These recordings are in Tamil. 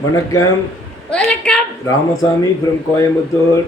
வணக்கம். வணக்கம். ராமசாமி ஃப்ரம் கோயம்புத்தூர்.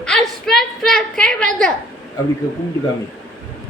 அப்படி கு- கும்பிட்டு காமி.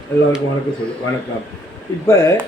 எல்லாருக்கும் வணக்கம் சொல்லு வணக்கம். இப்போ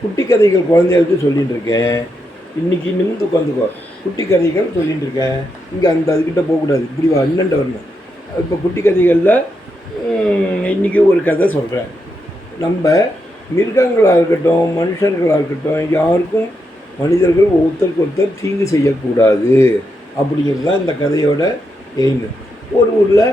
குட்டி கதைகள் குழந்தைகளுக்கு சொல்லிட்டு இருக்கேன். இன்னைக்கு நிமிந்து உட்காந்துக்கோ. குட்டி கதைகள் சொல்லிட்டு இருக்கேன். இங்கே அந்த அதுக்கிட்ட போகக்கூடாது. இப்படி இன்னண்ட வரணும். இப்போ குட்டி கதைகளில் இன்னைக்கு ஒரு கதை சொல்கிறேன் நம்ம மிருகங்களாக இருக்கட்டும் மனுஷர்களாக இருக்கட்டும் யாருக்கும் மனிதர்கள் ஒருத்தருக்கு ஒருத்தர் தீங்கு செய்யக்கூடாது அப்படிங்கிறது தான் இந்த கதையோட எய்ம் ஒரு ஊரில்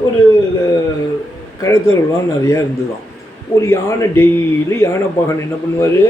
ஒரு கடத்தலாம் நிறையா இருந்துதான். ஒரு யானை டெய்லி யானை பாகன் என்ன பண்ணுவார்?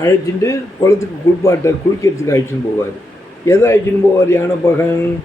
அழைச்சிட்டு குளத்துக்கு குளிப்பாட்ட குளிக்கிறதுக்கு அழைச்சின்னு போவார். எதை அழைச்சின்னு போவார் யானை பாகன்?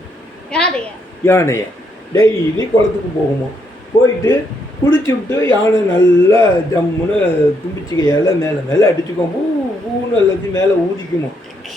யானையை. டெய்லி குளத்துக்கு போகுமா போயிட்டு குளிச்சு விட்டு யானை நல்லா ஜம்முன்னு தும்பிச்சிக்கையால் மேலே மேலே அடிச்சுக்கும் பூ பூன்னு எல்லாத்தையும் மேலே ஊதிக்குமா?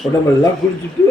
உடம்பெல்லாம் குளிச்சுட்டு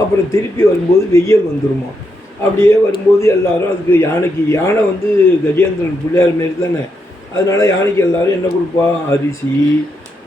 அப்புறம் திருப்பி வரும்போது வெயில் வந்துருமா? அப்படியே வரும்போது எல்லாரும் அதுக்கு யானைக்கு யானை வந்து கஜேந்திரன் பிள்ளையார் மாரி தானே? அதனால யானைக்கு எல்லாரும் என்ன கொடுப்பா? அரிசி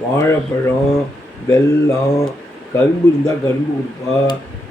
வாழைப்பழம் வெல்லம் கரும்பு இருந்தால் கரும்பு கொடுப்பா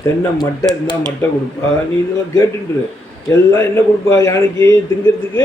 தென்னை மட்டை இருந்தால் மட்டை கொடுப்பா நீ இதெல்லாம் கேட்டுன்று எல்லாம் என்ன கொடுப்பா? யானைக்கு திங்கிறதுக்கு?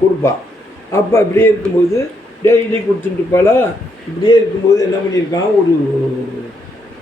கொடுப்பா. அப்போ அப்படியே இருக்கும்போது டெய்லி கொடுத்துட்டு இருப்பாளா? இப்படியே இருக்கும்போது என்ன பண்ணியிருக்கான்? ஒரு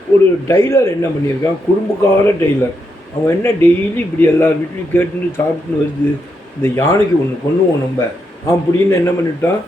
ஒரு டைலர் என்ன பண்ணியிருக்கான்? குறும்புக்கார டைலர் அவன் என்ன டெய்லி இப்படி எல்லார் வீட்லையும் கேட்டுட்டு சாப்பிட்டுன்னு வருது? இந்த யானைக்கு ஒன்று கொண்டுவோம் நம்ம. அப்படின்னு என்ன பண்ணிட்டான்?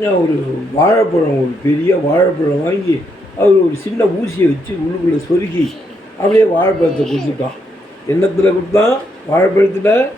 நான் ஒரு வாழைப்பழம் ஒரு பெரிய வாழைப்பழம் வாங்கி அவர் ஒரு சின்ன ஊசியை வச்சு உள்ளுக்குள்ளே சொருகி அப்படியே வாழைப்பழத்தை கொடுத்துட்டான். என்னத்தில் கொடுத்தான்? வாழைப்பழத்தில்?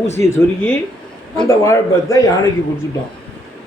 ஊசியை சொருகி அந்த வாழைப்பழத்தை யானைக்கு கொடுத்துட்டோம்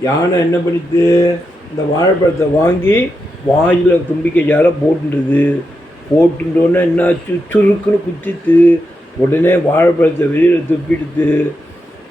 யானை என்ன பண்ணிட்டு இந்த வாழைப்பழத்தை வாங்கி வாயில் தும்பிக்கையால் போட்டுன்றது போட்டுட்டோன்னே என்னாச்சு? சுருக்குன்னு குத்திட்டு உடனே வாழைப்பழத்தை வெளியில் துப்பிடுத்து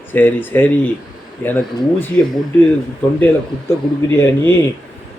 சரி சரி. எனக்கு ஊசியை போட்டு தொண்டையில் குத்த கொடுக்குறியா நீ?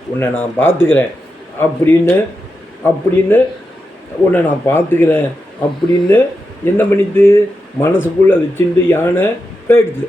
உன்னை நான் பார்த்துக்கிறேன் அப்படின்னு அப்படின்னு உன்னை நான் பார்த்துக்கிறேன் அப்படின்னு என்ன பண்ணிட்டு மனசுக்குள்ளே வச்சுட்டு யானை போயிடுது.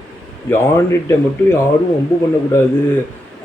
யானைகிட்ட மட்டும் யாரும் வம்பு பண்ணக்கூடாது.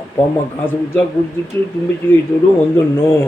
அப்பா அம்மா காசு கொடுத்தா கொடுத்துட்டு தும்பிச்சு கைத்தோடும் வந்துடணும்.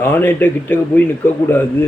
யானைகிட்ட கிட்டக்க போய் நிற்கக்கூடாது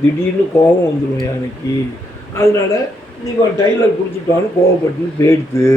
திடீர்னு கோபம் வந்துடும் யானைக்கு. அதனால் நீ டைலர் கொடுத்துட்டான்னு கோவப்பட்டுன்னு போயிடுது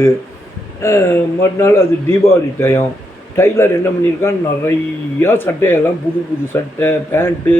மறுநாள் அது தீபாவளி டயம் டைலர் என்ன பண்ணியிருக்கான்? நிறையா சட்டையெல்லாம் புது புது சட்டை பேண்ட்டு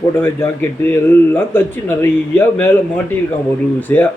புடவை ஜாக்கெட்டு எல்லாம் தச்சு நிறையா மேலே மாட்டியிருக்கான் ஒரு விஷயா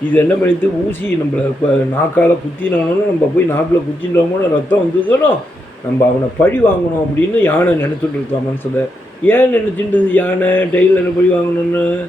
இது என்ன பண்ணிட்டு ஊசி நம்மளை இப்போ நாக்கால் குத்தினாலும் நம்ம போய் நாக்கில் குத்தினோமோ ரத்தம் வந்ததுனோ நம்ம அவனை பழி வாங்கணும் அப்படின்னு யானை நினச்சிட்டு இருக்கான் மனசில். ஏன் நினச்சிட்டு யானை? டெய்லரை பழி வாங்கணும்னு?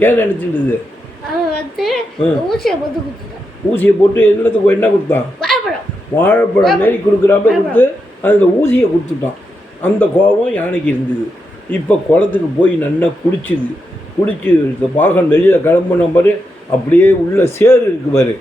ஏன் நினச்சிட்டு அவன் வந்து ம். ஊசியை போட்டு குத்துட்டான். ஊசியை போட்டு என்னத்துக்கு என்ன கொடுத்தான்? வாழைப்பழம். வாழைப்பழம் மாரி கொடுக்குறாப்ப கொடுத்து அதில் ஊசியை கொடுத்துட்டான். அந்த கோபம் யானைக்கு இருந்தது. இப்போ குளத்துக்கு போய் நல்லா குளிச்சுது. குளிச்சு இந்த பாகன் வெளியில் கிளம்புன பாரு அப்படியே உள்ள சேறு இருக்கு பாரு.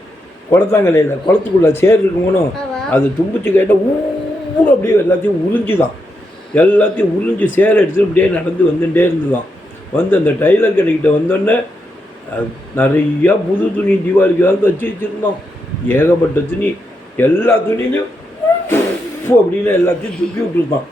குளத்தாங்கலையில் குளத்துக்குள்ள சேறு இருக்குமோனோ ஆமா. அது தும்பிச்சு கேட்டால் ஊடு அப்படியே எல்லாத்தையும் உறிஞ்சுதான். எல்லாத்தையும் உறிஞ்சு சேரை எடுத்து அப்படியே நடந்து வந்துட்டே இருந்துதான். வந்து அந்த டைலர் கடைக்கிட்ட வந்தோடனே நிறையா புது துணி தீபாவளிக்கு தான் தச்சு வச்சுருந்தோம். ஏகப்பட்ட துணி. எல்லா துணியிலையும் அப்படின்னு எல்லாத்தையும் தூக்கி விட்டுருத்தான்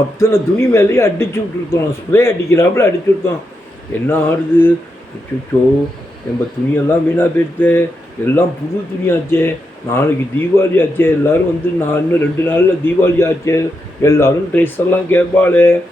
அத்தனை துணி மேலேயும் அடிச்சு விட்டுருத்தோம் ஸ்ப்ரே அடிக்கிறாப்புல அடிச்சு விட்டோம். என்ன ஆடுது அச்சோ நம்ம துணியெல்லாம் வீணாக போயிடுத்து எல்லாம் புது துணியாச்சே. நாளைக்கு தீபாவளி ஆச்சே. எல்லோரும் வந்து நான் இன்னும் ரெண்டு நாளில் தீபாவளி ஆச்சே. எல்லோரும் ட்ரெஸ் எல்லாம் கேட்பாளே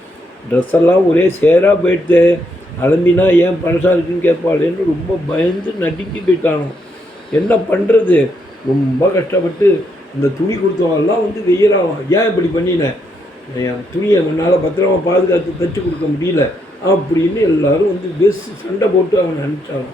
ட்ரெஸ் எல்லாம் ஒரே சேராக போயிடுத்து அலம்பினா ஏன் பழசாக இருக்குன்னு கேட்பாளேன்னு ரொம்ப பயந்து நடுங்கி போயிட்டானோ. என்ன பண்ணுறது ரொம்ப கஷ்டப்பட்டு இந்த துணி கொடுத்தவங்கெல்லாம் வந்து வெயிலாகும் ஏன் இப்படி பண்ணினேன் என் துணியை என்னால் பத்திரமா பாதுகாத்து தச்சு கொடுக்க முடியல. அப்படின்னு எல்லாரும் வந்து பெஸ் சண்டை போட்டு அவனை அனுப்பிச்சாங்க.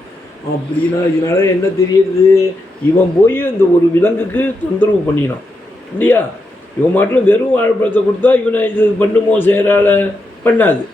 அப்படின்னா இதனால் என்ன தெரியுது? இவன் போய் இந்த ஒரு விலங்குக்கு தொந்தரவு பண்ணினான். இல்லையா? இவன் மாட்டில் வெறும் வாழைப்பழத்தை கொடுத்தா இவனை இது பண்ணுமோ செய்கிறால பண்ணாது.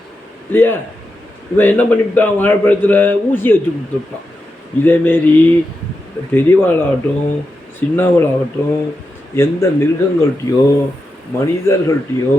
இல்லையா? இவன் என்ன பண்ணிவிட்டான்? வாழைப்பழத்தில் ஊசியை வச்சு கொடுத்துருப்பான். இதேமாரி பெரியவாளாகட்டும் சின்னவளாகட்டும் எந்த மிருகங்கள்கிட்டையோ மனிதர்கள்ட்டையோ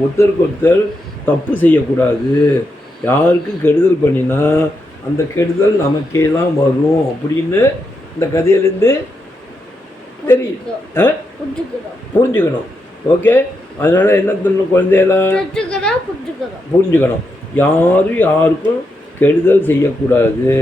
ஒருத்தருக்கொருத்தர் தப்பு செய்யக்கூடாது. யாருக்கும் கெடுதல் பண்ணினா அந்த கெடுதல் நமக்கே தான் வரும் அப்படின்னு இந்த கதையிலேருந்து தெரியும் ஆ? புரிஞ்சுக்கணும். ஓகே? அதனால் என்ன பண்ணணும் குழந்தையெல்லாம்? புரிஞ்சுக்கணும். யாரும் யாருக்கும் கெடுதல் செய்யக்கூடாது.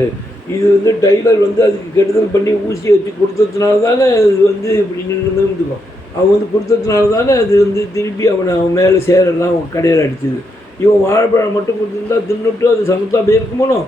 இது வந்து டைலர் வந்து அதுக்கு கெடுதல் பண்ணி ஊசி வச்சு கொடுத்ததுனால தானே அது வந்து இப்படி நின்று நின்றுக்கும் அவன் வந்து கொடுத்ததுனால தானே அது வந்து திருப்பி அவனை அவன் மேலே சேரெல்லாம் அவன் கடையில் அடிச்சுது. இவன் வாழைப்பழம் மட்டும் கொடுத்துருந்தா தின்னுட்டு அது சமத்தா போயிருக்குமோ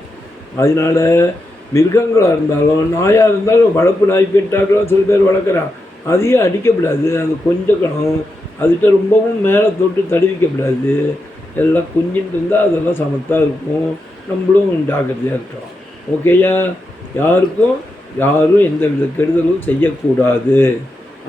அதனால மிருகங்களாக இருந்தாலும் நாயாக இருந்தாலும் வளர்ப்பு நாய் பெட்டாக்களும் சில பேர் வளர்க்குறான் அதையும் அடிக்கப்படாது. அது கொஞ்சக்கணும் அதுகிட்ட ரொம்பவும் மேலே தொட்டு தடுவிக்கப்படாது. எல்லாம் கொஞ்சின்ட்டு இருந்தால் அதெல்லாம் சமத்தாக இருக்கும். நம்மளும் ஜாக்கிரதையாக இருக்கலாம். ஓகேயா யாருக்கும் யாரும் எந்த வித கெடுதலும் செய்யக்கூடாது.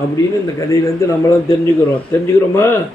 அப்படின்னு இந்த கதையிலேருந்து நம்மளாம் தெரிஞ்சுக்கிறோம். தெரிஞ்சுக்கிறோமா?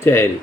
சரி.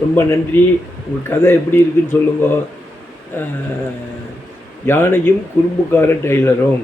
ரொம்ப நன்றி. உங்கள் கதை எப்படி இருக்குன்னு சொல்லுங்க. யானையும் குறும்புக்கார டெய்லரும்.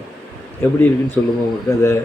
எப்படி இருக்குன்னு சொல்லுங்க உங்கள் கதை.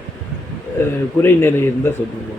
குறை நிலை இருந்தால் சொல்லுங்க.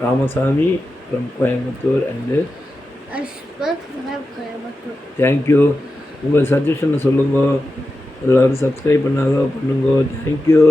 Ramasamy from Coimbatore and thank you உங்கள் சஜஷனை சொல்லுங்க. எல்லோரும் சப்ஸ்கிரைப் பண்ணாதோ பண்ணுங்க. தேங்க்யூ